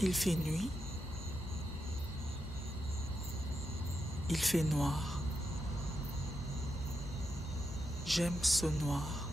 Il fait nuit. Il fait noir. J'aime ce noir.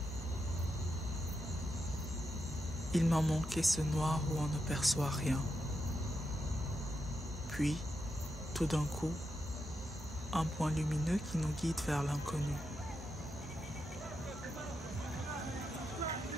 Il m'a manqué ce noir où on ne perçoit rien. Puis, tout d'un coup, un point lumineux qui nous guide vers l'inconnu.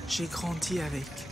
J'ai grandi avec.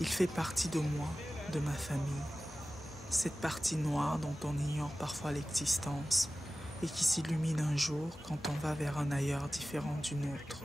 Il fait partie de moi, de ma famille. Cette partie noire dont on ignore parfois l'existence et qui s'illumine un jour quand on va vers un ailleurs différent du nôtre.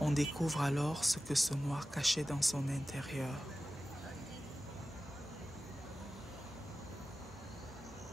On découvre alors ce que ce noir cachait dans son intérieur.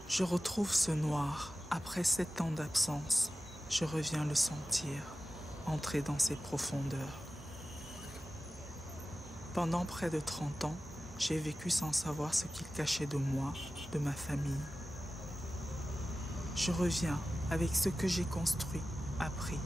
Je retrouve ce noir après sept ans d'absence. Je reviens le sentir, entrer dans ses profondeurs. Pendant près de 30 ans, j'ai vécu sans savoir ce qu'il cachait de moi, de ma famille. Je reviens avec ce que j'ai construit, appris.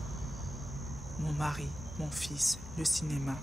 Mon mari, mon fils, le cinéma.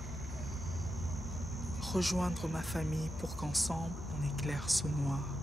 Rejoindre ma famille pour qu'ensemble on éclaire ce noir.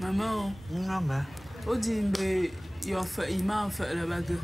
Maman. Non, mais. Au dîner, il m'a fait la bague.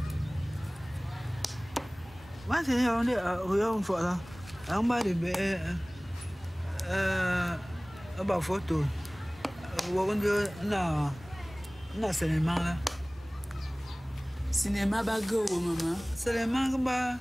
Moi, c'est un peu fort. Un bas de bé. Un bas photo. Non. Non, cinéma là. Cinéma bague ou maman? Cinéma bas.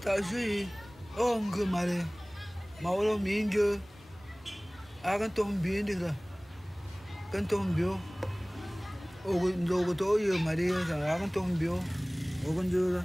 T'as joué. Oh, un peu malé. Maolo Mingo. Arrête ton bien de là. kan tom bio o ko do ko to yo maria sa ra kan tom bio o kan jo la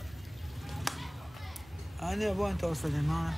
ani abo an to cinéma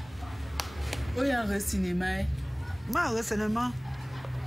o ya re cinéma ma re cinéma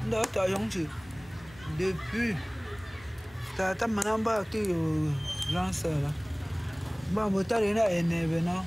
ndo ta yong chi depuis. Ta ta manamba ti yo lance la ba mo ta re na ene be no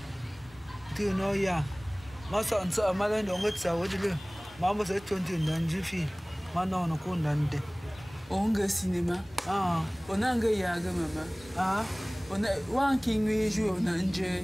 ti no ya ma so so mà le ndo ngot sao, wo di mà ma sẽ se chon ti ndan ji fi mwana ono konda nde onge sinema ah. onange yaga mama ah. ona wankingwiju onanje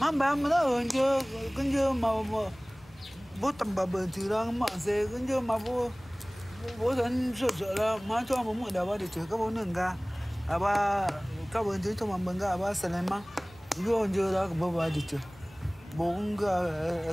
mamba mna onjo kunjo mawo bố tầm bà bờ thì ra mà xe cứ như mà bố bố thân sợ sợ là má cho bố mượn đào ba để chở các bố nương ga à ba các bố chứ cho mà mừng ga ba sờ này mang vô hình chưa đó bố ba để chở bố cũng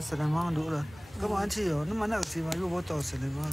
sờ này mang đủ rồi các bố ăn chi rồi nó mà nào chỉ mà vô bố tàu sờ này mang